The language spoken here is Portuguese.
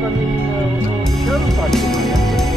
caminho, o não